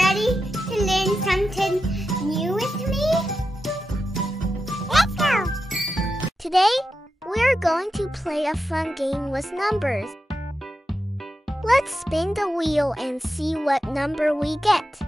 ready to learn something new with me? Let's go! Today, we're going to play a fun game with numbers. Let's spin the wheel and see what number we get.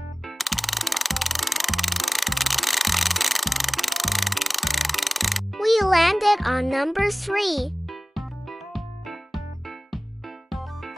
We landed on number 3.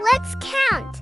Let's count.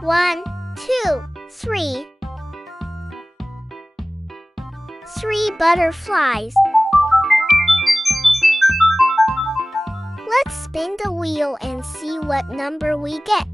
One, two, three. Three butterflies. Let's spin the wheel and see what number we get.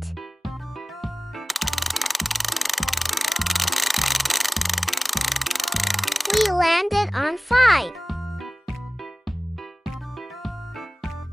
We landed on five.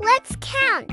Let's count.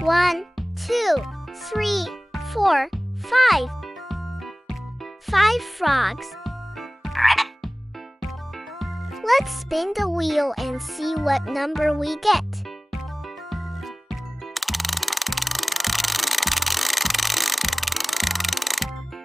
One, two, three, four, five. Five frogs. Let's spin the wheel and see what number we get.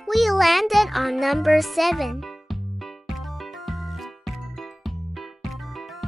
We landed on number 7.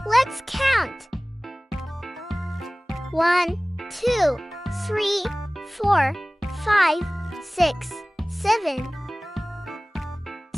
Let's count. One, two, three, four, five, six, seven.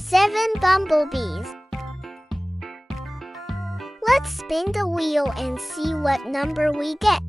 Seven bumblebees. Let's spin the wheel and see what number we get.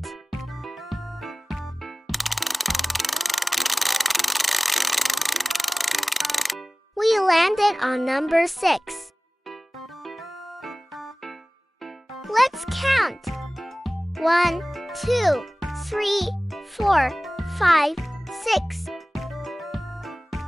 We landed on number 6. Let's count. One, two, three, four, five, six.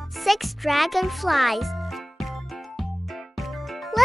Six dragonflies.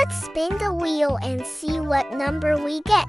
Let's spin the wheel and see what number we get.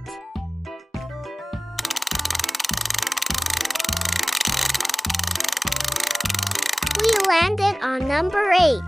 We landed on number 8.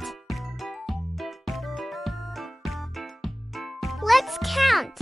Let's count.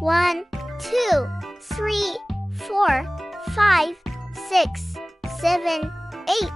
One, two, three, four, five, six, seven, eight.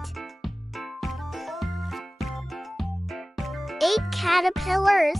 Eight caterpillars.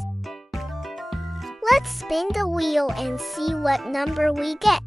Let's spin the wheel and see what number we get.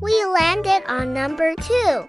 We landed on number two.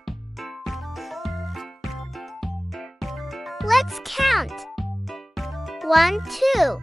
Let's count. One, two.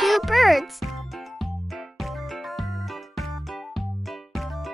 Two birds.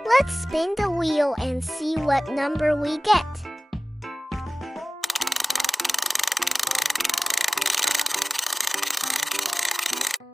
Let's spin the wheel and see what number we get.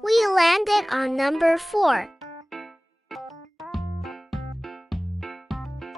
We landed on number four.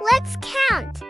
Let's count.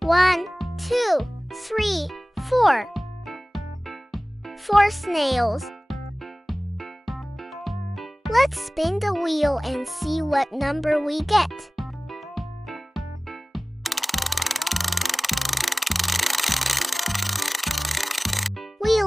One, two, three, four. Four snails. Let's spin the wheel and see what number we get.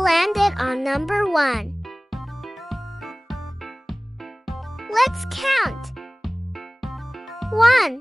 Landed on number one. Let's count. One.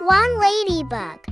One ladybug.